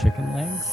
Chicken legs?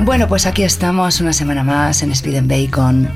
Bueno, pues aquí estamos una semana más en Speed and Bacon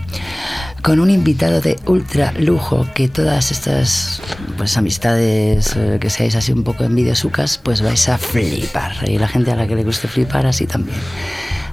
con un invitado de ultra lujo que todas estas pues amistades eh, que seáis así un poco envidiosucas pues vais a flipar. Y la gente a la que le guste flipar así también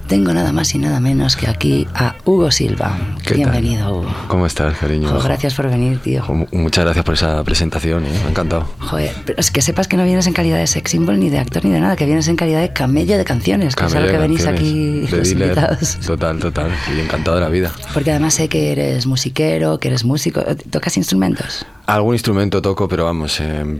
tengo nada más y nada menos que aquí a Hugo Silva. Bienvenido, Hugo. ¿Cómo estás, cariño? gracias por venir, tío. muchas gracias por esa presentación, ¿eh? me ha encantado. Joder, pero es que sepas que no vienes en calidad de sex symbol, ni de actor, ni de nada, que vienes en calidad de camello de canciones, que es a lo que venís aquí los invitados. Total, total, y encantado de la vida. Porque además sé que eres musiquero, que eres músico. ¿Tocas instrumentos? Algún instrumento toco, pero vamos, en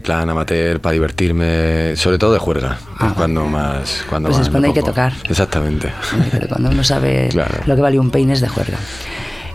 plan amateur, para divertirme, sobre todo de juerga. Ah, cuando más. Cuando pues es cuando hay que tocar. Exactamente. Cuando uno sabe lo que vale un peine es de juerga.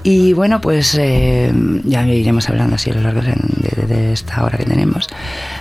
Y bueno, pues eh, ya iremos hablando así a lo largo de, esta hora que tenemos.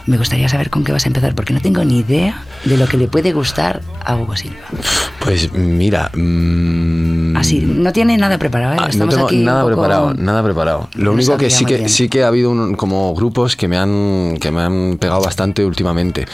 Me gustaría saber con qué vas a empezar, porque no tengo ni idea de lo que le puede gustar a Hugo Silva. Pues mira. Mmm... Así, no tiene nada preparado. ¿eh? Ah, no tengo nada preparado, nada preparado. Lo único que sí que sí que ha habido como grupos que me han que me han pegado bastante últimamente.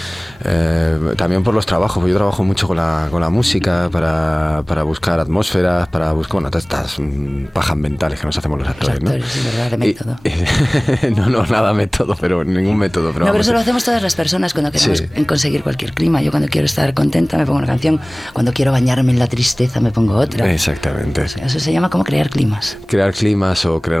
Eh, también por los trabajos, porque yo trabajo mucho con la, con la música para, para buscar atmósferas, para buscar, bueno, estas mm, pajas mentales que nos hacemos los actores, ¿no? verdad, de método. no, no, nada método, pero ningún método. Pero no, pero eso lo hacemos todas las personas cuando queremos conseguir cualquier clima. Yo cuando quiero estar contenta me pongo una canción, cuando quiero bañarme en la tristeza me pongo otra. Exactamente. eso se llama como crear climas. Crear climas o crear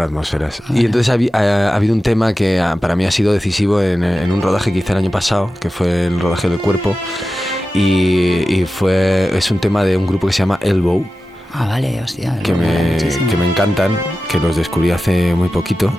atmósferas. Y entonces ha, habido un tema que ah, para mí ha sido decisivo en, en un rodaje que hice el año pasado, que fue el rodaje del cuerpo. Y, fue, es un tema de un grupo que se llama Elbow. Ah, vale, hostia. Que me, que me encantan, que los descubrí hace muy poquito.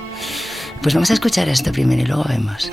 Pues vamos a escuchar esto primero y luego vemos.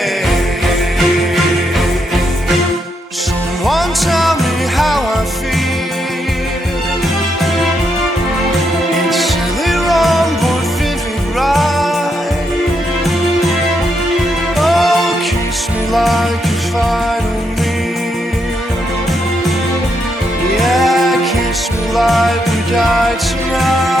you died tonight.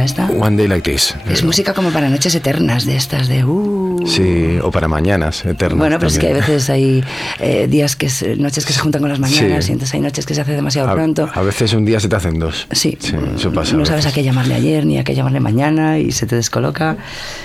Se esta? One Day Like This. Es música como para noches eternas, de estas de... Uh. Sí, o para mañanas eternas. Bueno, pero es que a veces hay eh, días que noches que se juntan con las mañanas y entonces hay noches que se hace demasiado pronto. A veces un día se te hacen dos. Sí, eso pasa. No sabes a qué llamarle ayer ni a qué llamarle mañana y se te descoloca,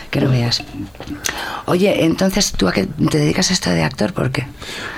que no veas. Oye, entonces, ¿tú a qué te dedicas a esto de actor? ¿Por qué?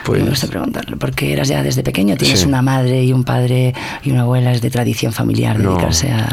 Pues... Me gusta preguntarlo. Porque eras ya desde pequeño, tienes una madre y un padre y una abuela, es de tradición familiar dedicarse a,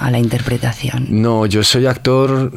a, la interpretación. No, yo soy actor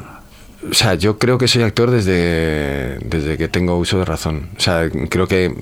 o sea, yo creo que soy actor desde, desde que tengo uso de razón. O sea, creo que,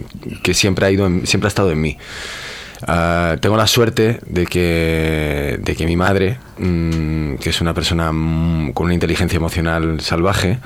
que siempre, ha ido siempre ha estado en mí. Ah, tengo la suerte de que, de que mi madre, mm, que es una persona mm, con una inteligencia emocional salvaje,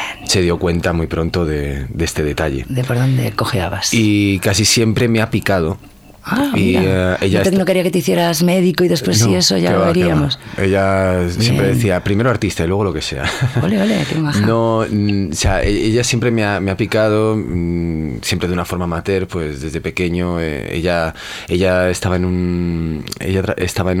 se dio cuenta muy pronto de, de, este detalle. De por dónde cojeabas. Y casi siempre me ha picado Ah, y eh, ella no, quería que te hicieras médico y después sí eso ya lo veríamos. Ella siempre decía, primero artista y luego lo que sea. Vale, vale, qué maja. No, mm, o sea, e-, ella siempre me ha, me ha, picado, mm, siempre de una forma amateur, pues desde pequeño. Eh, ella, ella estaba en un, ella estaba en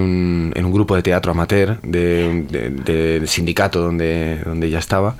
un, en un grupo de teatro amateur del de, sindicato donde, donde ella estaba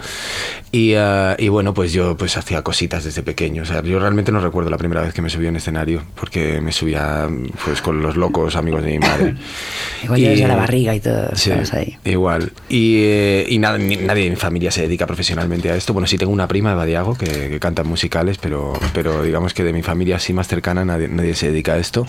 Y, uh, y, bueno, pues yo pues hacía cositas desde pequeño. O sea, yo realmente no recuerdo la primera vez que me subí en escenario, porque me subía pues con los locos amigos de mi madre. igual y, la barriga y todo. Sí, ahí. igual. Y, eh, y nada, ni, nadie en mi familia se dedica profesionalmente a esto. Bueno, sí tengo una prima de Badiago que, que canta musicales, pero, pero digamos que de mi familia así más cercana nadie, nadie se dedica a esto.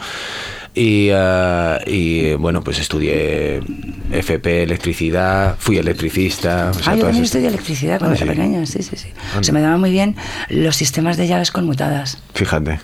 Y, uh, y, bueno, pues estudié FP, electricidad, fui electricista. O sea, ah, yo también estudié electricidad cuando ah, era pequeña, sí, sí, sí. Se me daban muy bien los sistemas de llaves conmutadas. Fíjate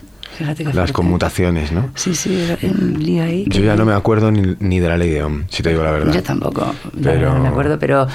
las conmutaciones, ¿no? Sí, sí, un lío ahí. Yo ya no me acuerdo ni, ni, de la ley de Ohm, si te digo la verdad. Yo tampoco, pero... no me acuerdo, pero,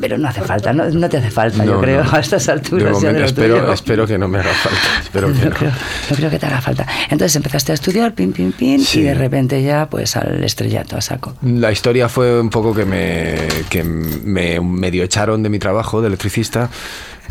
pero no hace falta, no, no te hace falta, yo creo, a estas alturas. De espero, espero que no me haga falta, espero que no. Creo, no creo que te haga falta. Entonces empezaste a estudiar, pin, pin, pin, y de repente ya pues al estrellato, a saco. La historia fue un poco que me, que me medio echaron de mi trabajo de electricista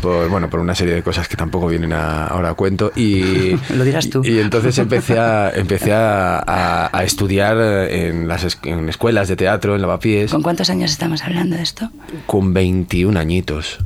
por, bueno, por una serie de cosas que tampoco vienen a, ahora a cuento. Y, Lo dirás tú. Y entonces empecé a, empecé a, a, estudiar en las en escuelas de teatro, en Lavapiés. ¿Con cuántos años estamos hablando de esto? Con 21 añitos.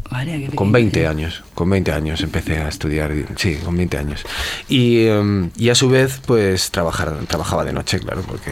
con 20 años. Con 20 años empecé a estudiar, sí, con 20 años. Y, em, y a su vez, pues trabajar, trabajaba de noche, claro, porque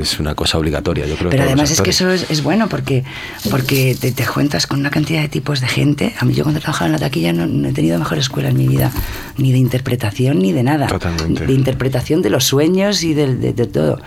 es, una cosa obligatoria, yo creo. Pero además es que eso es, es, bueno, porque, porque te, te cuentas con una cantidad de tipos de gente. A mí yo cuando trabajaba en la taquilla no, he tenido mejor escuela en mi vida, ni de interpretación ni de nada. Totalmente. De interpretación de los sueños y de, de, todo.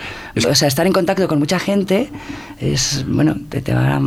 o sea, estar en contacto con mucha gente es, bueno, te, te va a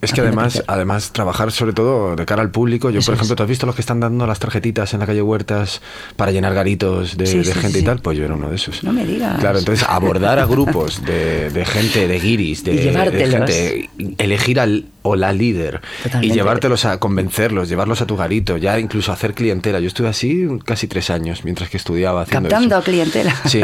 es que además, además trabajar sobre todo de cara al público. Yo, por ejemplo, ¿tú has visto los que están dando las tarjetitas en la calle Huertas para llenar garitos de, gente y tal? Pues yo era uno de esos. No me digas. Claro, entonces abordar a grupos de, gente, de guiris, de, gente, elegir al o la líder y llevártelos a convencerlos, llevarlos a tu garito, ya incluso hacer clientela. Yo estuve así casi tres años mientras que estudiaba. Captando clientela. Sí,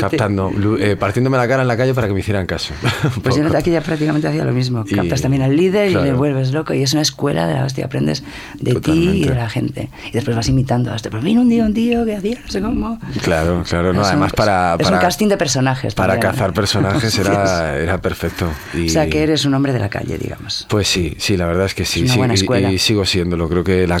captando, eh, partiéndome la cara en la calle para que me hicieran caso. pues yo en la taquilla prácticamente hacía lo mismo. Captas también al líder y le vuelves loco. Y es una escuela de la hostia, aprendes de ti y de la gente. Y después vas imitando. Hasta, pues vino un día un tío que hacía no sé cómo. Claro, claro. No, además para, Es un casting de personajes. Para cazar personajes era, era perfecto. Y, o sea que eres un hombre de la calle, digamos. Pues sí, sí, la verdad es que sí. sí y, y sigo siéndolo. Creo que la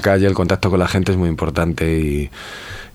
calle, el contacto con la gente es muy importante y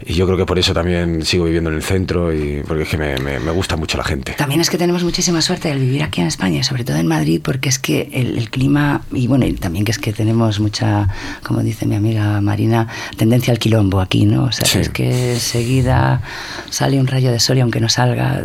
y yo creo que por eso también sigo viviendo en el centro y porque es que me, me, gusta mucho la gente. También es que tenemos muchísima suerte de vivir aquí en España, sobre todo en Madrid, porque es que el, clima, y bueno, y también que es que tenemos mucha, como dice mi amiga Marina, tendencia al quilombo aquí, ¿no? O sea, es que enseguida sale un rayo de sol y aunque no salga,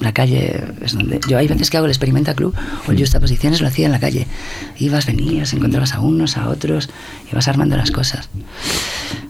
la calle es donde... Yo hay veces que hago el Experimenta Club o el Posiciones lo hacía en la calle. Ibas, venías, encontrabas a unos, a otros, y vas armando las cosas.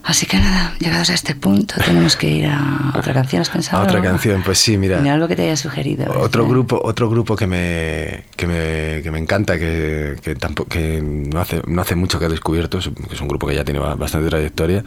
Así que nada, llegados a este punto, tenemos que ir a otra canción, ¿has pensado? otra canción, pues sí, mira. Mira algo que te haya sugerido. Otro grupo, otro grupo que me, que me, que me encanta, que, que, tampoco, que no, hace, no hace mucho que he descubierto, que es un grupo que ya tiene bastante trayectoria,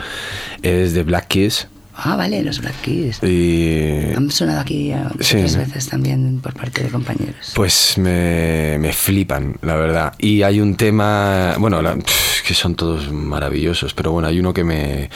es The Black Keys. Ah, vale, los Black Keys. Y... Han sonado aquí muchas veces también por parte de compañeros. Pues me, me flipan, la verdad. Y hay un tema, bueno, que son todos maravillosos, pero bueno, hay uno que me,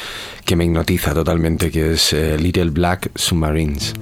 que me hipnotiza totalmente, que es eh, Little Black Submarines.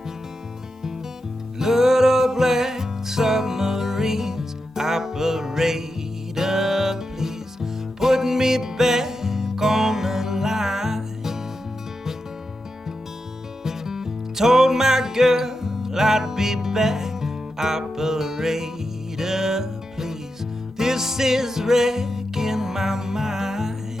Wrecking my mind.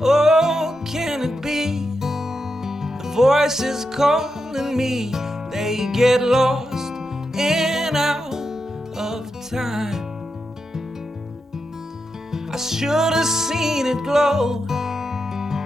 Oh, can it be? The voices calling me, they get lost and out of time. I should have seen it glow,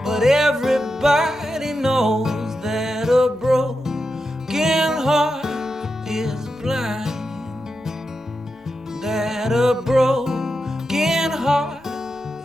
but everybody knows that a broken heart is blind. That a broken heart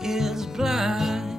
is blind.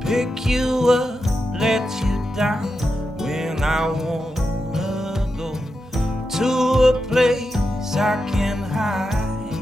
Pick you up, let you down when I want to go to a place I can hide.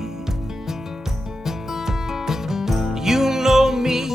You know me,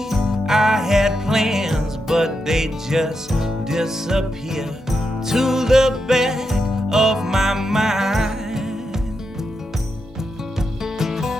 I had plans, but they just disappear to the back of my mind.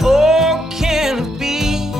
Oh, can it be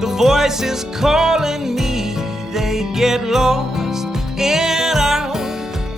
the voices calling me? They get lost and out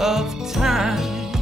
of time.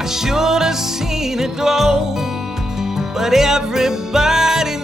I should have seen it glow, but everybody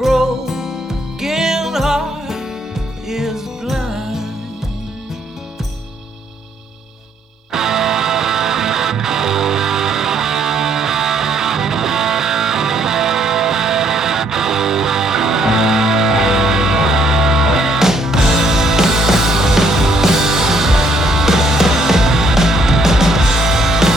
broke.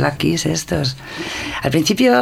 Black Keys estos. Al principio.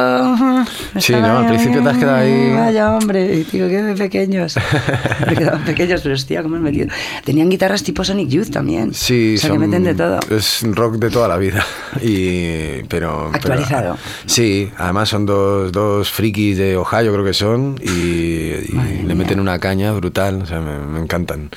Sí, ¿no? Al principio te has quedado ahí- Vaya, hombre. Y digo, qué pequeños. Me quedaban pequeños, pero hostia, cómo han metido. Tenían guitarras tipo Sonic Youth también. Sí, o sea, son- que meten de todo. Es rock de toda la vida. Y, pero, Actualizado. pero- sí, además son dos, dos frikis de Ohio, creo que son, y, le meten una caña brutal. O sea, me, me encantan.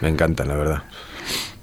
Me encantan, la verdad.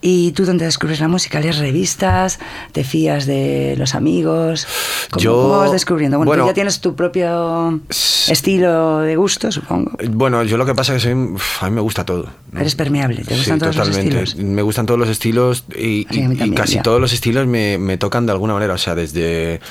¿Y tú dónde descubres la música? ¿Lees revistas? ¿Te fías de los amigos? ¿Cómo, Yo- cómo vas descubriendo? Bueno, bueno, tú ya tienes tu propio estilo de gusto, supongo. Bueno, yo lo que pasa es que soy, a mí me gusta todo. ¿no? Eres permeable, ¿te Sí, gustan todos los estilos? Me gustan todos los estilos y, Sí, casi ya. todos los estilos me, me tocan de alguna manera. O sea, desde,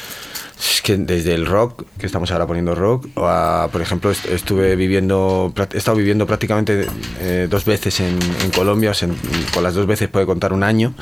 es que desde el rock, que estamos ahora poniendo rock, a, por ejemplo, est- estuve viviendo, he estado viviendo prácticamente eh, dos veces en, en Colombia, o sea, en- con las dos veces puede contar un año.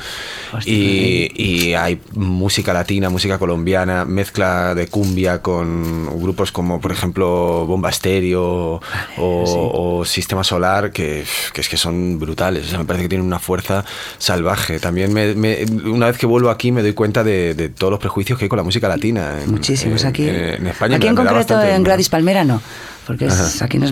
Hostia, Y, y hay música latina, música colombiana, mezcla de cumbia con grupos como, por ejemplo, Bomba Estéreo o, o Sistema Solar, que, que es que son brutales. O sea, me parece que tienen una fuerza salvaje. También, me- me- una vez que vuelvo aquí, me doy cuenta de, de todos los prejuicios que hay con la música latina. En, Muchísimos. en- Aquí, en, en España aquí en concreto en Gladys Palmera no, porque es- aquí nos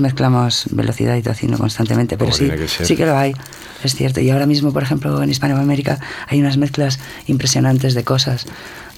mezclamos velocidad y tocino constantemente, pero sí, que sí que lo hay, es cierto. Y ahora mismo, por ejemplo, en Hispanoamérica hay unas mezclas impresionantes de cosas,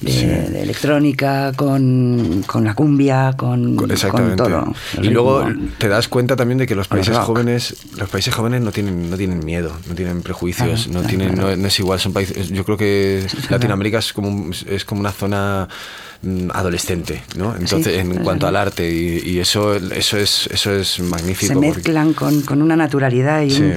de, de electrónica, con, con la cumbia, con, con todo. y luego te das cuenta también de que los países jóvenes, los países jóvenes no tienen, no tienen miedo, no tienen prejuicios, Claro, no claro, tienen, claro. no, no es igual, son países. Yo creo que. Latinoamérica es como es como una zona mm, adolescente, ¿no? Entonces, Sí, en cuanto al arte y, y eso, eso es, eso es magnífico. se porque- mezclan con, con una naturalidad y Sí. un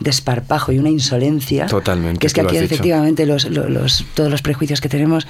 desparpajo y una insolencia. Totalmente, Que es que aquí efectivamente los, los- los- todos los prejuicios que tenemos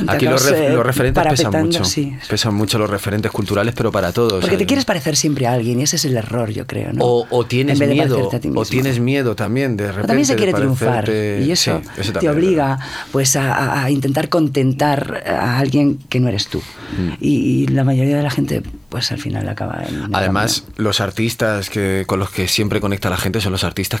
Aquí los, eh, los referentes pesan mucho. sí. Pesan mucho los referentes culturales, pero para todos. Porque te Eh, quieres parecer siempre a alguien y ese es el error, yo creo. ¿no? O, o tienes miedo, o tienes miedo también de O repente. también se quiere triunfar y eso, Sí, eso te obliga pues a intentar contentar a alguien que no eres tú Mm. y, y la mayoría de la gente pues al final acaba en Además, los artistas que con los que siempre conecta la gente son los artistas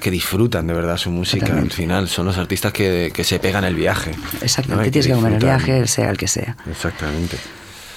que disfrutan de verdad su música. Totalmente. Al final, son los artistas que, que se pegan el viaje. exactamente tienes que comer el viaje sea el que sea Exactamente.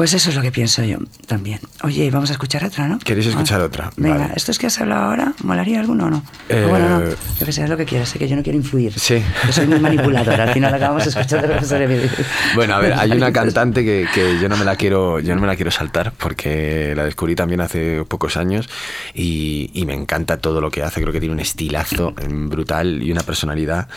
Pues eso es lo que pienso yo también oye vamos a escuchar otra ¿no? ¿Queréis escuchar Ah, otra? venga Vale. esto es que has hablado ahora molaría alguno o no Eh, bueno no yo que sé es lo que quieras sé que yo no quiero influir Sí. yo soy muy manipuladora al final acabamos escuchando lo que se Bueno, a ver, hay una cantante que, que yo no me la quiero, yo no me la quiero saltar porque la descubrí también hace pocos años y, y me encanta todo lo que hace. Creo que tiene un estilazo brutal y una personalidad.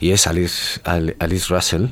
Y es Alice, Al- Alice Russell.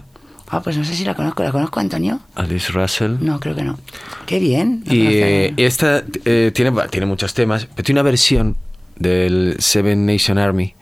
Ah pues no sé si la conozco. ¿la conozco Antonio? Alice Russell. no creo que no. Qué bien. No Y eh, esta eh, tiene, tiene muchos temas, pero tiene una versión del Seven Nation Army,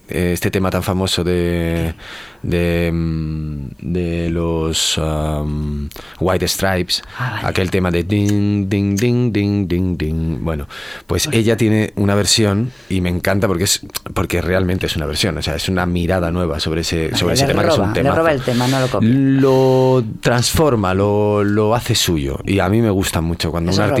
este tema tan famoso de, de, mm, de los um, White Stripes, Ah, vale. aquel tema de ding, ding, ding, ding, ding, ding. Bueno, pues ella tiene una versión y me encanta porque es porque realmente es una versión, o sea, es una mirada nueva sobre ese, sobre ese tema que es roba, le tema. roba el tema, no lo copia. Lo transforma, lo, lo hace suyo. Y a mí me gusta mucho cuando Eso un robar.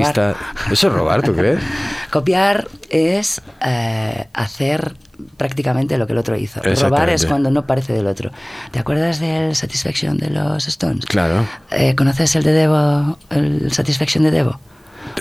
artista. Eso es robar, ¿tú crees? Copiar es eh, hacer prácticamente lo que el otro hizo. Robar es cuando no parece del otro. ¿Te acuerdas del Satisfaction de los Stones? Claro. Eh, ¿Conoces el de Devo, el Satisfaction de Devo?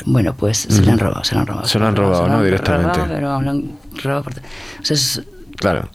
Bueno, pues se lo han robado, se lo han robado. Se lo han robado, ¿no? han Directamente. robado, pero lo han robado por- o sea, es- Claro.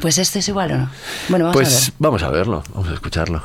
pues este es igual o no. Bueno, vamos a Pues ver. vamos a verlo, vamos a escucharlo.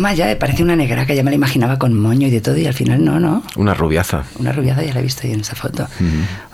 Toma ya, eh, parece una negra que ya me la imaginaba con moño y de todo y al final no, no. Una rubiaza. Una rubiada ya la he visto ahí en esa foto.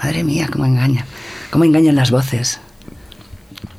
Madre mía, cómo engaña. Cómo engañan las voces.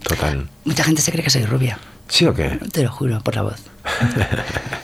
Total. Mucha gente se cree que soy rubia. ¿Sí o qué? Te lo juro, por la voz.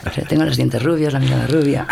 O sea, tengo los dientes rubios, la mirada rubia.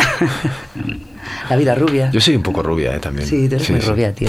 la vida rubia. Yo soy un poco rubia, ¿eh? También. Sí, tú eres muy sí. rubia, tío.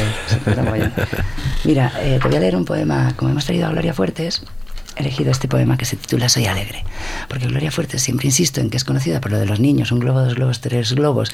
Mira, eh, te voy a leer un poema. Como hemos traído a Gloria Fuertes, elegido este poema que se titula Soy alegre. Porque Gloria Fuertes, siempre insisto en que es conocida por lo de los niños, un globo, dos globos, tres globos,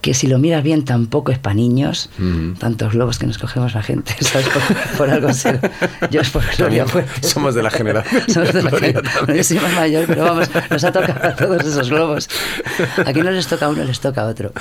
que si lo miras bien tampoco es para niños, tantos globos que nos cogemos la gente, ¿sabes? Por, por algo ser. Yo es por Gloria Fuertes. somos de la generación Somos de la generación. Yo soy más mayor, pero vamos, nos ha tocado a todos esos globos. Aquí no les toca a uno, les toca a otro.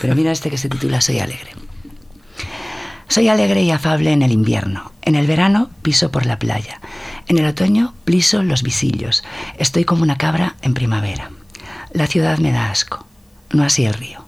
Pero mira este que se titula Soy alegre. Soy alegre y afable en el invierno. En el verano piso por la playa. En el otoño pliso los visillos. Estoy como una cabra en primavera. La ciudad me da asco. No así el río.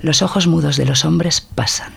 Los ojos mudos de los hombres pasan.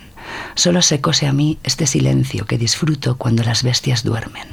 Solo se cose a mí este silencio que disfruto cuando las bestias duermen.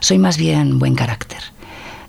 Soy más bien buen carácter.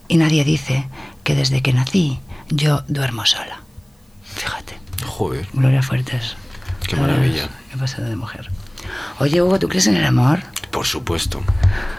Y nadie dice que desde que nací yo duermo sola. Fíjate. Joder, Gloria Fuertes. Qué maravilla. Qué pasada de mujer. Oye, Hugo, ¿tú crees en el amor? por supuesto.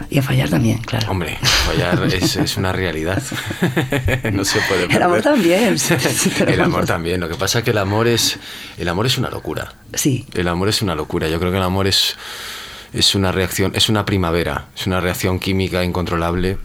Y en fallar también, claro. Hombre, fallar es, es una realidad. no se puede El amor perder. también. sí, sí, pero El amor vamos. también. Lo que pasa es que el amor es, el amor es una locura. Sí, El amor es una locura. Yo creo que el amor es, es una reacción, es una primavera, es una reacción química incontrolable.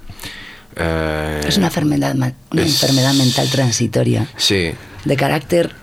Eh, es una enfermedad, una es- enfermedad mental transitoria. Sí, De carácter,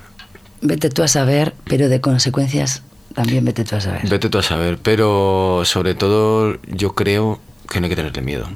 vete tú a saber, pero de consecuencias también vete tú a saber. vete tú a saber. Pero sobre todo, yo creo que no hay que tenerle miedo.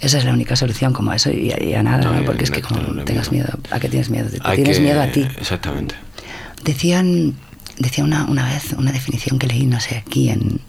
Esa es la única solución como a eso y a, y a nada, No, porque es no que como tengas miedo. ¿a qué tienes miedo? Te tienes que- miedo a ti. Exactamente. Decían, decía una, una vez una definición que leí, no sé, aquí en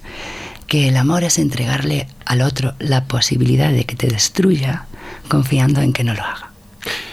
que el amor es entregarle al otro la posibilidad de que te destruya confiando en que no lo haga.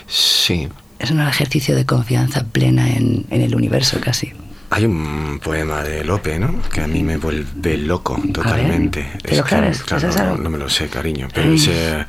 Sí. Es un ejercicio de confianza plena en, en el universo casi. Hay un poema de Lope, ¿no? Que a mí me vuelve loco totalmente. ¿te lo que, sabes? claro, ¿Sabes no, no me lo sé, cariño. Pero Ay, ese,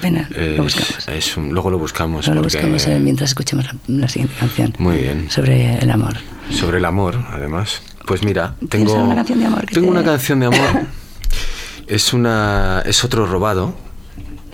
pena, lo es- buscamos. es un- luego lo buscamos. Ahora lo porque- buscamos eh, mientras escuchemos la, la siguiente canción. Muy bien. Sobre el amor. Sobre el amor, además. Pues mira, ¿Tienes tengo alguna canción de amor tengo te- una canción de amor. es una es otro robado,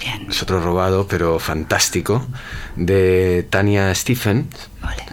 Bien. es otro robado, pero fantástico, de Tania Stephens. Vale.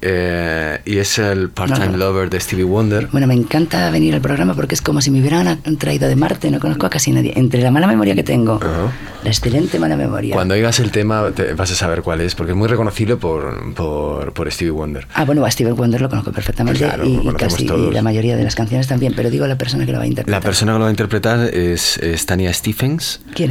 Eh, y es el part-time No, no. lover de Stevie Wonder. Bueno, me encanta venir al programa porque es como si me hubieran traído de Marte, no conozco a casi nadie. Entre la mala memoria que tengo, Ajá. la excelente mala memoria. Cuando oigas el tema te- vas a saber cuál es, porque es muy reconocible por, por, por Stevie Wonder. Ah, bueno, a Steven Wonder lo conozco perfectamente Claro, y, casi y la mayoría de las canciones también, pero digo la persona que lo va a interpretar. La persona que lo va a interpretar es, es Tania Stephens. ¿Quién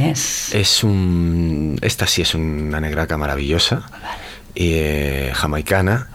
es? Es un. Esta sí es una negraca maravillosa. Y, eh, jamaicana.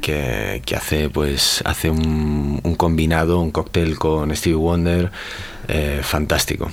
Que, que hace pues hace un, un combinado, un cóctel con Stevie Wonder eh, fantástico.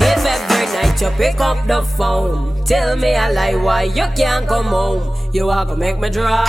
If every night you pick up the phone, tell me a lie why you can't come home. You are gonna make me draw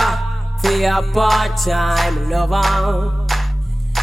for your part-time lover.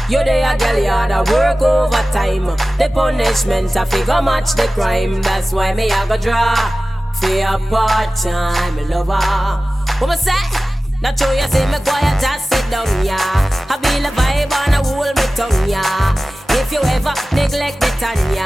You dey a gal yard a work overtime. The punishment a figure match the crime. That's why me a go draw for a part time lover. What me say? Not true, you see me quiet just sit down, yeah. I feel a vibe and I hold me tongue, yeah. If you ever neglect the Tanya,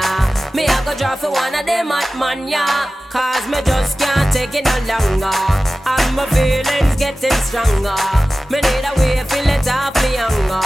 me I go draw for one of them at man, yeah. Cause me just can't take it no longer. And my feelings getting stronger. Me need a way to it off me younger.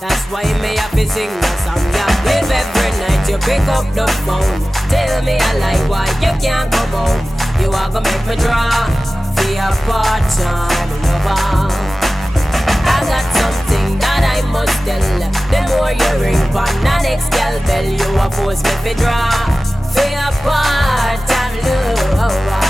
That's why me have to sing a song, yeah. If every night you pick up the phone, tell me a lie why you can't come home. You are gonna make me draw for a part-time lover. I got I must tell. The more you ring on the next gal bell, you a force me fi draw for a part-time lover.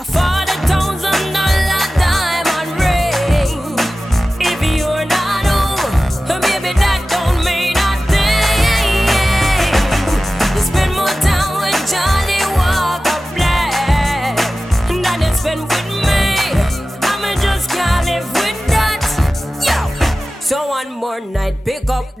A forty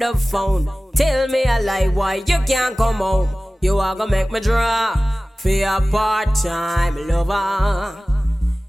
the phone. Tell me a lie why you can't come home. You are gonna make me draw for a part-time lover.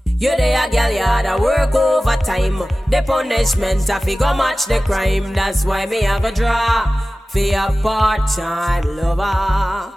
You dey a gal yard a work overtime. The punishment a figure match the crime. That's why me have a draw for a part-time lover.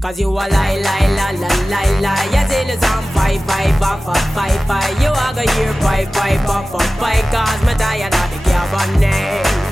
Cause you a lie, lie, lie, lie, lie, lie. You say the song five, five, off, off, five, five. You a go hear pipe, pipe, off, off, five. Cause me tired of the carbon name.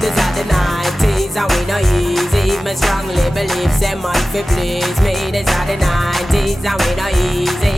These are the 90s and we no easy. Me strongly believe say man fi please me. These are the 90s and we no easy.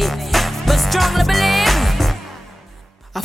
But strongly believe a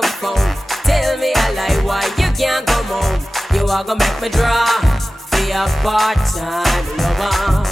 the phone. Tell me a lie why you can't come home. You are gonna make me draw for a part-time lover.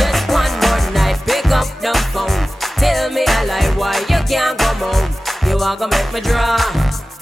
Just one more night, pick up the phone. Tell me a lie why you can't come home. You are gonna make me draw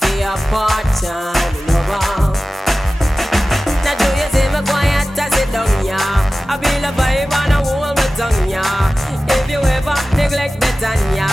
for a part-time lover. Now do you see me quiet down, yeah? I feel a vibe and I hold my tongue, yeah. If you ever neglect the Tanya,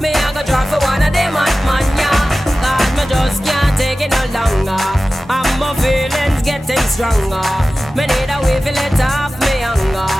me I go drop for one of them hot man, yeah. Cause me just can't take it no longer. And my feelings getting stronger. Me need a way to let off me hunger.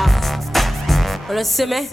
Wanna see me?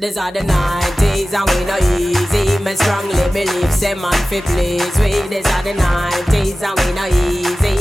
These are the 90s and we no easy. Me strongly believe say man fi please we. These are the 90s and we no easy.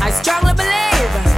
I strongly believe.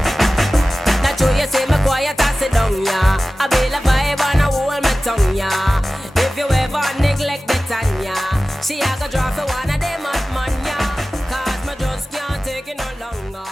Not true you say me quiet and sit down, yeah. I be a vibe and I hold my tongue, yeah. If you ever neglect the Tanya, she a go draw for one of them hot man, yeah. Cause me just can't take it no longer.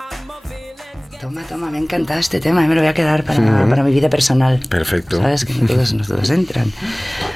And my feelings get Toma, toma, me ha encantado este tema, me lo voy a quedar para, para mi vida personal. Perfecto. Sabes que todos, no todos entran.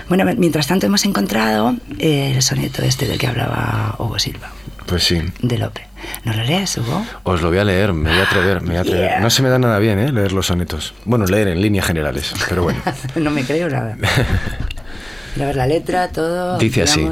Bueno, mientras tanto hemos encontrado eh, el soneto este del que hablaba Hugo Silva, Pues sí. de Lope. ¿Nos lo lees, Hugo? Os lo voy a leer, me voy a atrever, me voy a atrever. Yeah. No se me da nada bien, ¿eh? Leer los sonetos. Bueno, leer en líneas generales, pero bueno. no me creo nada. A ver la letra, todo. Dice así.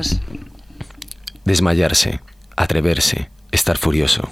Desmayarse, atreverse, estar furioso,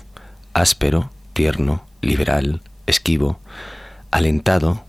áspero, tierno, liberal, esquivo, alentado,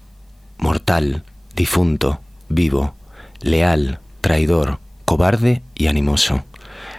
mortal, difunto, vivo, leal, traidor, cobarde y animoso.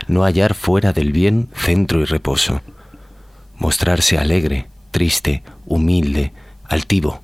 No hallar fuera del bien centro y reposo. Mostrarse alegre, triste, humilde, altivo,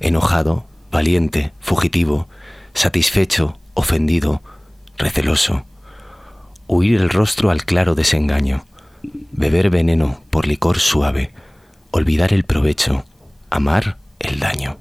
enojado, valiente, fugitivo, satisfecho, ofendido, receloso. Huir el rostro al claro desengaño, beber veneno por licor suave, olvidar el provecho, amar el daño,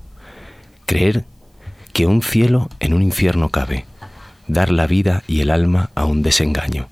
creer que un cielo en un infierno cabe, dar la vida y el alma a un desengaño.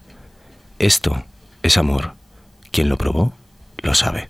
Esto es amor. Quien lo probó, lo sabe.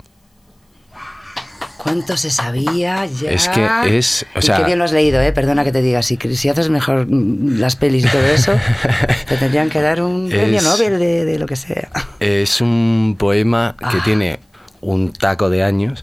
¿Cuánto se sabía ya? Es que es, o Y sea- qué bien lo has leído, ¿eh? Perdona que te diga. Si, si haces mejor las pelis y todo eso, te tendrían que dar un premio Es- Nobel de, de lo que sea. Es un poema que Ah. tiene un taco de años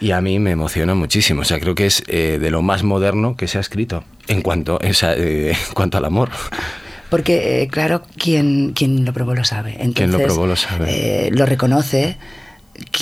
y a mí me emociona muchísimo. O sea, creo que es eh, de lo más moderno que se ha escrito. En cuanto, o sea, eh, en cuanto al amor. Porque, eh, claro, quien, quien lo probó lo sabe. Entonces, Quien lo probó lo sabe. eh, lo reconoce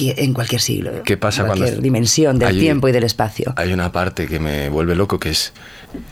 en cualquier siglo. ¿Qué pasa en cuando cualquier dimensión del tiempo y del espacio. Hay una parte que me vuelve loco que es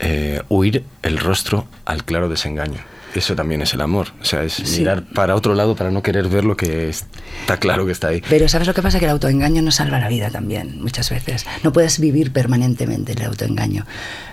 eh, huir el rostro al claro desengaño. Eso también es el amor. O sea, es Sí. mirar para otro lado para no querer ver lo que está claro que está ahí. Pero ¿sabes lo que pasa? Que el autoengaño nos salva la vida también, muchas veces. No puedes vivir permanentemente el autoengaño.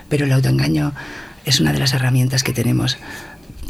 Pero el autoengaño es una de las herramientas que tenemos.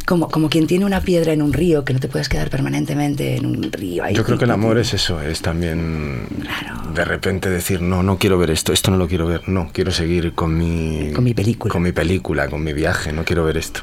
Como, como quien tiene una piedra en un río, que no te puedes quedar permanentemente en un río. ahí. Yo creo que el amor es eso, es también Claro. de repente decir, no, no quiero ver esto, esto no lo quiero ver, no, quiero seguir con mi... Con mi película. Con mi película, con mi viaje, no quiero ver esto.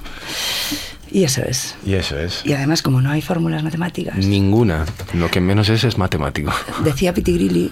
Y eso es. Y eso es. Y además, como no hay fórmulas matemáticas, Ninguna. Lo que menos es es matemático. decía Piti Grilli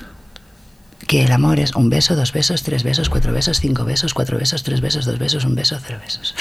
que el amor es un beso, dos besos, tres besos, cuatro besos, cinco besos, cuatro besos, tres besos, dos besos, un beso, cero besos.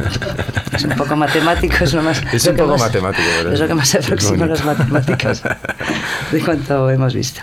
es un poco matemático, es lo más. Es lo un poco más- matemático, pero Es lo que más se aproxima a las matemáticas de cuanto hemos visto.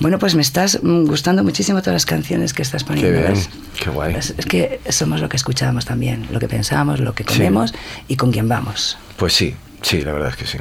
Bueno, pues me estás mm, gustando muchísimo todas las canciones que estás Qué poniendo. qué guay. Es, es que somos lo que escuchamos también, lo que pensamos, lo que Sí. comemos y con quién vamos. Pues sí, sí, la verdad es que sí.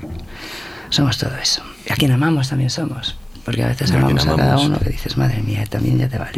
Somos todo eso. A quien amamos también somos. Porque a veces amamos a cada uno que dices, madre mía, también ya te vale,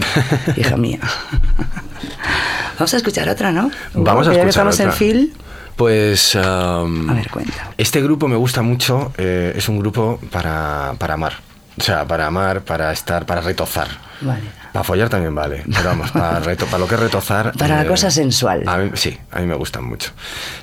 hija mía. Vamos a escuchar otra, ¿no? Vamos a Que ya que escuchar estamos en otra. Phil. Pues... um, A ver, cuenta. Este grupo me gusta mucho, eh, es un grupo para, para amar. O sea, para amar, para estar, para retozar. Vale. Para follar también vale, pero vamos, para, reto, para lo que es retozar. Para la cosa sensual. a mí- sí, a mí me gustan mucho.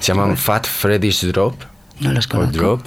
Se llaman Fat Freddy's Drop. No los conozco. Drop.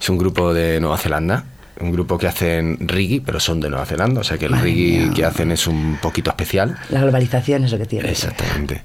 Es un grupo de Nueva Zelanda. Un grupo que hacen reggae, pero son de Nueva Zelanda. O sea que el Madre reggae mía. que hacen es un poquito especial. La globalización es lo que tiene. Exactamente.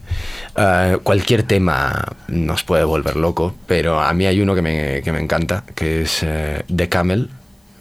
Eh, cualquier tema nos puede volver loco, pero a mí hay uno que me, que me encanta, que es eh, The Camel.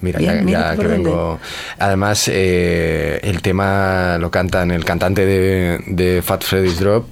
Mira, Bien, ya, mira ya que vengo. Además, eh, el tema lo cantan el cantante de, de Fat Freddy's Drop,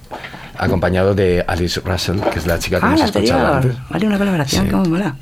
acompañado de Alice Russell, que es la chica que Ah, hemos la escuchado anterior. antes. Vale, una colaboración Sí. muy mola.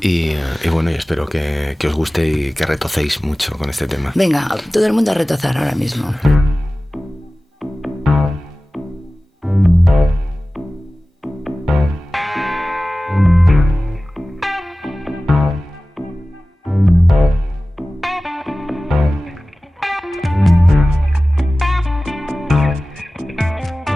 Y, bueno, y espero que, que os guste y que retocéis mucho con este tema. Venga, todo el mundo a retozar ahora mismo.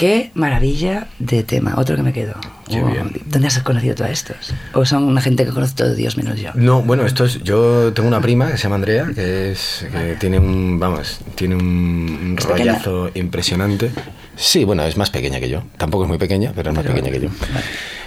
Qué maravilla de tema. Otro que me quedo. Qué bien. ¿Dónde has conocido tú a estos? ¿O son una gente que conoce todo Dios menos yo? No, bueno, esto es. Yo tengo una prima que se llama Andrea, que es. que tiene un. Vamos, tiene un, ¿Es pequeña? rollazo impresionante. Sí, bueno, es más pequeña que yo. Tampoco es muy pequeña, pero es más Pero- pequeña que yo. vale.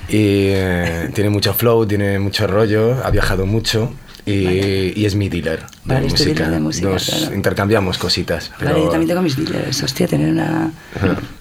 Y eh, tiene mucho flow, tiene mucho rollo, ha viajado mucho. Y, y es mi dealer de Vale, música. dealer de música, Nos claro. intercambiamos cositas. Pero, Vale, yo también tengo mis dealers. Hostia, tener una,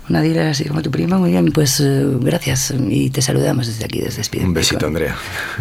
una dealer así como tu prima, muy bien. Pues eh, gracias y te saludamos desde aquí, desde Speed Un besito. Andrea.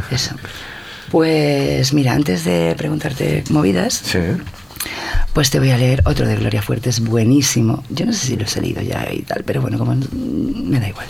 Eso. Pues mira, antes de preguntarte movidas, Sí. pues te voy a leer otro de Gloria Fuertes, buenísimo. Yo no sé si lo he leído ya y tal, pero bueno, como me da igual.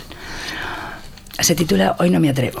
Se titula Hoy no me atrevo.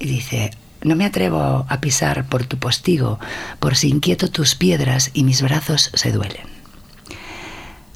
Y dice, no me atrevo a pisar por tu postigo, por si inquieto tus piedras y mis brazos se duelen.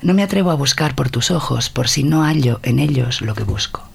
No me atrevo a buscar por tus ojos, por si no hallo en ellos lo que busco.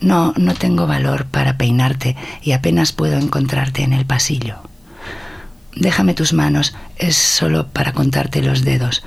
No, no tengo valor para peinarte y apenas puedo encontrarte en el pasillo. Déjame tus manos, es solo para contarte los dedos.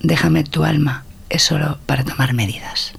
Déjame tu alma, es solo para tomar medidas.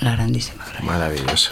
La grandísima Gloria. Maravilloso.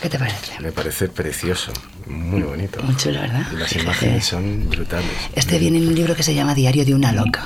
¿Qué te parece? Me parece precioso. Muy bonito. Muy chulo, ¿verdad? Las Fíjate. imágenes son brutales. Este viene en un libro que se llama Diario de una loca,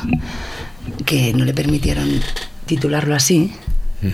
que no le permitieron titularlo así.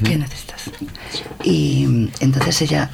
¿Qué necesitas? Y mm, entonces ella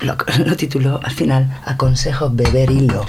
lo, lo tituló al final Aconsejo beber hilo,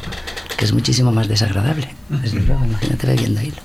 que es muchísimo más desagradable. Desde luego, imagínate bebiendo hilo.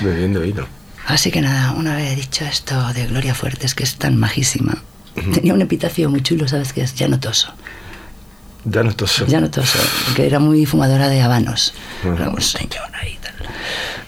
Bebiendo hilo. Así que nada, una vez dicho esto de Gloria Fuertes, que es tan majísima, tenía un epitafio muy chulo, ¿sabes qué es? Ya notoso. Ya no toso. Ya notoso, que era muy fumadora de habanos. Ujú. Era un señor ahí tal.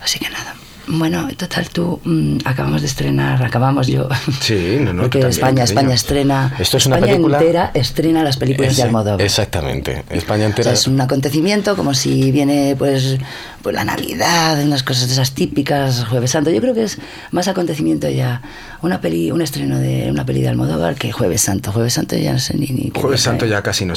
Así que nada. Bueno, total, tú mm, acabamos de estrenar, acabamos yo. Sí, no, no, Porque también, España. España estrena. Esto es una España película- entera estrena las películas de Almodóvar. Exactamente. España O entera. sea, es un acontecimiento como si viene pues, pues la Navidad, unas cosas de esas típicas, Jueves Santo. Yo creo que es más acontecimiento ya una peli, un estreno de una peli de Almodóvar que Jueves Santo. Jueves Santo ya no sé ni... ni Jueves Santo ya casi no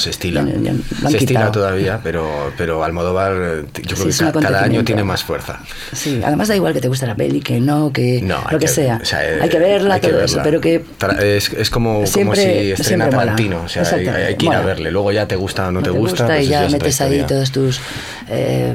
se estila. Ya- ya han se estila todavía, pero, pero Almodóvar yo Sí, creo que cada año tiene más fuerza. Sí, además da igual que te guste la peli, que no, que No, lo que, sea. o sea, eh, hay que verla, hay que todo eso, verla. pero que Es, es como, como Siempre- si estrena. Tarantino. O sea, hay, que ir a verle. Luego ya te gusta o no, no te, gusta. y pues ya eso es otra metes ahí todos tus eh,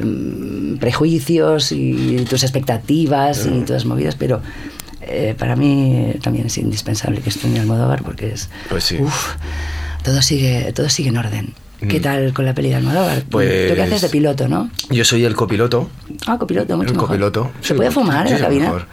prejuicios y tus expectativas y todas movidas, pero eh, para mí también es indispensable que en Almodóvar porque es... Pues sí. uf, todo sigue, todo sigue en orden. ¿Qué Mm. tal con la peli de Almodóvar? Pues- Tú que haces de piloto, ¿no? Yo soy el copiloto. Ah, copiloto, mucho el mejor. copiloto. ¿Se Sí, puede fumar en la cabina? mejor.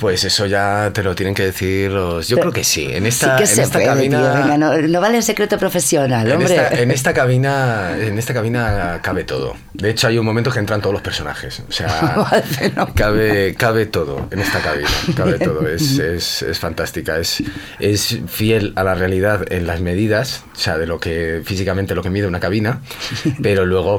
Pues eso ya te lo tienen que decir los. Yo Pero- creo que sí. En esta, sí que en se esta puede, cabina. tío, venga, no, no vale el secreto profesional, En hombre. esta, en esta cabina, en esta cabina cabe todo. De hecho, hay un momento que entran todos los personajes. O sea, cabe, cabe todo en esta cabina. Cabe todo. Es, es, es fantástica. Es, es fiel a la realidad en las medidas, o sea, de lo que físicamente lo que mide sonido, una cabina, pero luego,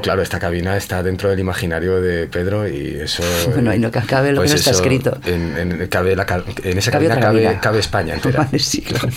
claro, esta cabina está dentro del imaginario de Pedro y eso... Bueno, y no ca- cabe lo que no está escrito. En, en- cabe la en esa Cabe cabina cabe, España entera. Vale, sí, claro.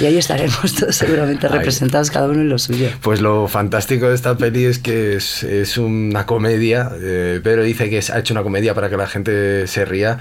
Y ahí estaremos todos seguramente Ahí. representados cada uno en lo suyo. Pues lo fantástico de esta peli es que es, es una comedia. eh, Pedro dice que ha hecho una comedia para que la gente se ría,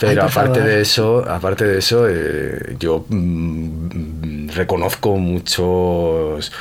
pero aparte favor. de eso, aparte de eso, eh, yo mm, reconozco muchos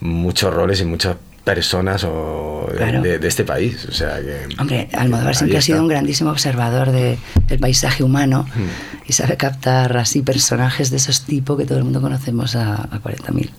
muchos roles y muchas personas o de, Claro. de- de este país. O sea que Hombre, Almodóvar siempre ha sido un grandísimo observador de- del paisaje humano y sabe captar así personajes de esos tipos que todo el mundo conocemos a, a 40.000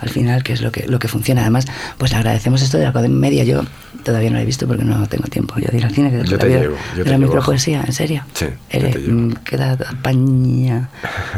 al final, que es lo que, lo que funciona. Además, pues le agradecemos esto de la comedia. Yo todavía no lo he visto porque no tengo tiempo yo de ir al cine. Que Yo te llevo, yo de te la micropoesía, ¿en serio? Sí, yo te mm, queda España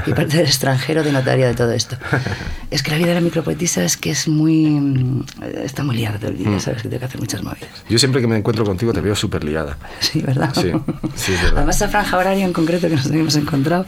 y parte del extranjero de notaria de todo esto. Es que la vida de la micropoetisa es que es muy... mm, está muy liada todo el día, ¿sabes? Que tengo que hacer muchas movidas. Yo siempre que me encuentro contigo te veo súper liada. Sí, ¿verdad? Sí, sí, verdad. Además, esa franja horaria en concreto que nos habíamos encontrado,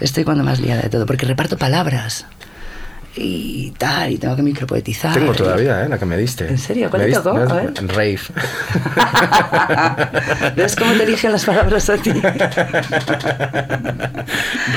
estoy cuando más liada de todo, porque reparto palabras y tal, y tengo que micropoetizar. Tengo todavía, ¿eh? La que me diste. ¿En serio? ¿Cuál ¿Me te diste? tocó? ¿No? A ver. Rave. ¿Ves cómo te eligen las palabras a ti?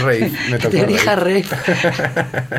Rave, me tocó. te elija rave. rave.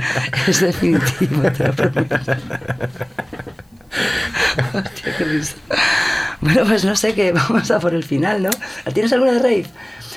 es definitivo, te lo prometo. Hostia, qué risa. Bueno, pues no sé, que vamos a por el final, ¿no? ¿Tienes alguna de rave?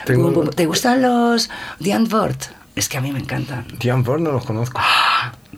Tengo-. ¿Te gustan los Diane Ward? Es que a mí me encantan. Tian Ford no los conozco.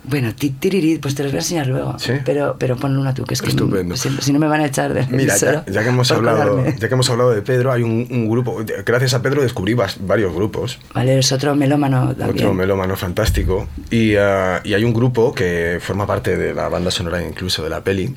Bueno, ti- tiririt, pues te los voy a enseñar luego. ¿Sí? Pero, pero ponle una tú, que es que Estupendo. Si, si no me van a echar de Mira, ya, ya que hemos hablado, ya que hemos hablado de Pedro, hay un, un grupo. Gracias a Pedro descubrí varios grupos. Vale, es otro melómano también. Otro melómano fantástico. Y, ah, y hay un grupo que forma parte de la banda sonora incluso de la peli,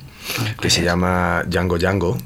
que se llama Django Django.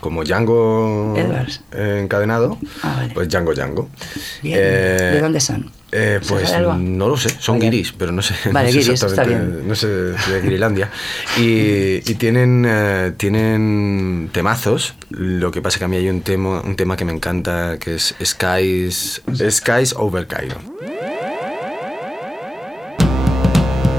Como Django Edwards. eh, encadenado, Ah, vale. pues Django Django. Bien. Eh, ¿De dónde son? Eh, ¿Se pues no lo sé, son Vale. guiris, pero no sé. Vale, no sé guiris, está exactamente, bien. No sé de Guirilandia. Y, y tienen, eh, tienen temazos. Lo que pasa que a mí hay un tema, un tema que me encanta que es Skies, Skies Over Cairo.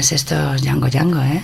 Estos Django Django, ¿eh?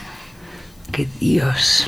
Qué Dios.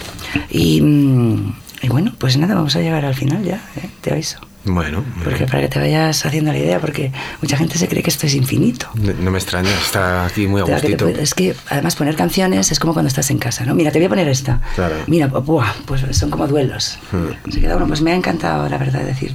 Y, mm, y bueno, pues nada, vamos a llegar al final ya, ¿eh? te aviso. Bueno, Porque bien. para que te vayas haciendo la idea, porque mucha gente se cree que esto es infinito. No no me extraña, está aquí muy a que te gustito. es que además poner canciones es como cuando estás en casa, ¿no? Mira, te voy a poner esta. Claro. Mira, buah, pues son como duelos. Hmm. Se queda uno, pues me ha encantado, la verdad, decir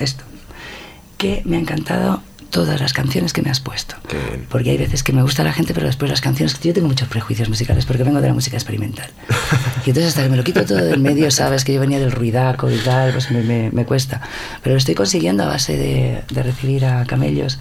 esto. Que me ha encantado todas las canciones que me has puesto. Porque hay veces que me gusta la gente, pero después las canciones. Yo tengo muchos prejuicios musicales porque vengo de la música experimental. Y entonces, hasta que me lo quito todo del medio, sabes que yo venía del ruidaco y tal, pues me, me- me cuesta. Pero lo estoy consiguiendo a base de, de recibir a camellos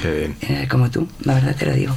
Qué bien. eh, como tú, la verdad te lo digo.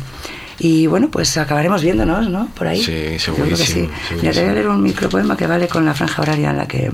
Y bueno, pues acabaremos viéndonos, ¿no? Por ahí. Sí, segurísimo, sí. Mira, te voy a leer un micropoema que vale con la franja horaria en la que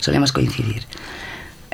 solemos coincidir.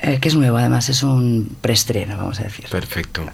Eh, que es nuevo, además, es un preestreno, vamos a decir. Perfecto.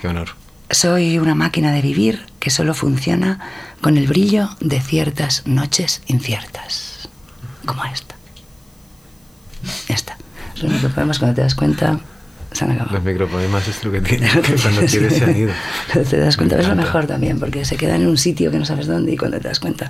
Qué honor. Soy una máquina de vivir que solo funciona con el brillo de ciertas noches inciertas. Como esta. Ya está. Micropoemas, cuando te das cuenta, se han acabado. Los micropoemas es lo que tiene, que cuando quieres se han ido. te das cuenta, Me es lo mejor también, porque se quedan en un sitio que no sabes dónde y cuando te das cuenta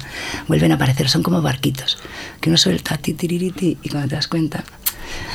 vuelven a aparecer, son como barquitos, que uno suelta titiririti y cuando te das cuenta...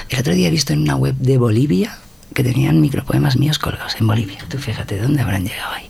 El otro día he visto en una web de Bolivia que tenían micropoemas míos colgados en Bolivia. Tú fíjate, ¿dónde habrán llegado ahí?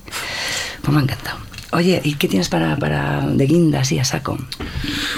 Pues me ha encantado. Oye, ¿y qué tienes para, para de guinda así a saco?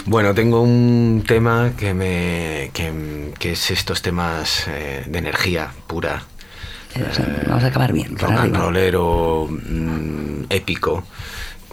Bueno, tengo un tema que me que, que es estos temas eh, de energía pura. Eh, vamos a acabar bien, Rock para and rollero mm, épico.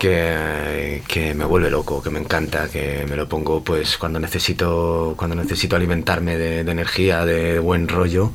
Que, que me vuelve loco, que me encanta, que me lo pongo pues cuando necesito, cuando necesito alimentarme de, de energía, de buen rollo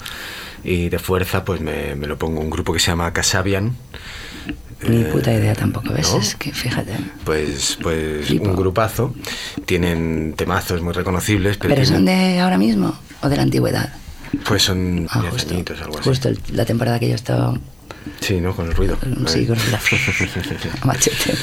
y de fuerza, pues me, me lo pongo un grupo que se llama Casabian. Ni Eh, puta idea tampoco, ¿ves? ¿no? Es que fíjate. Pues, pues Flipo. un grupazo. Tienen temazos muy reconocibles, pero, ¿Pero son de ahora mismo o de la antigüedad? pues son Ah, 10 justo, añitos, algo así. justo el- la temporada que yo estaba Sí, ¿no? Con el ruido. Sí, con a machete.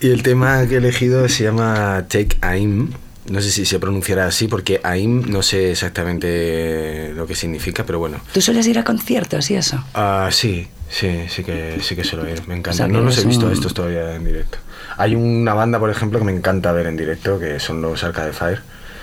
Y el tema que he elegido se llama Take Aim. No sé si se pronunciará así porque Aim no sé exactamente lo que significa, pero bueno. ¿Tú sueles ir a conciertos y eso? Ah, sí, sí, sí que sí que suelo ir. Me encanta. O sea, no los he visto un- estos todavía en directo. Hay una banda, por ejemplo, que me encanta ver en directo, que son los Arcade Fire.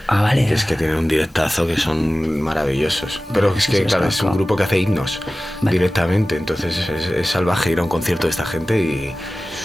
Ah, vale. Que es que tienen un directazo que son maravillosos. Pero es Sí, que, los claro, es un grupo que hace himnos Vale. directamente. Entonces es, es salvaje ir a un concierto de esta gente y.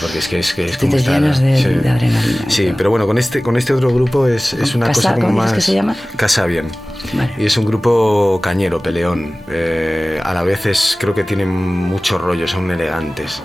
Porque es que es, que es como estar- llenas de- de adrenalina Sí, todo. pero bueno, con este, con este otro grupo es, es una Casa- cosa como ¿cómo más. que se llama? Casa Bien. Vale. Y es un grupo cañero, peleón. Eh, a la vez es, creo que tienen mucho rollo, son elegantes.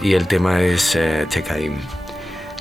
Y el tema es eh, Take Aim.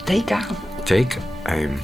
Teika. Take Aim.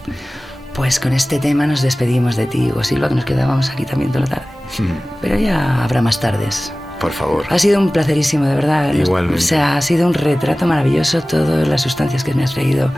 Pues con este tema nos despedimos de ti, Hugo Silva, que nos quedábamos aquí también toda la tarde. Hmm, Pero ya habrá más tardes. Por favor. Ha sido un placerísimo, de verdad. Igualmente. O sea, ha sido un retrato maravilloso todas las sustancias que me has traído.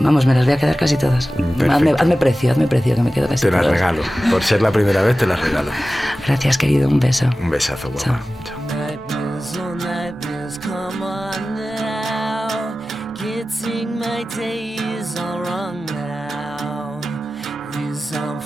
Vamos, me las voy a quedar casi todas. Perfecto. Hazme, hazme precio, hazme precio, que me quedo casi Te las todas. regalo. Por ser la primera vez, te las regalo. Gracias, querido. Un beso. Un besazo, guapa. Chao. Nightmares,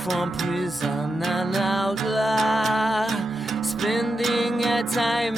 from prison and outlaw. Spending a time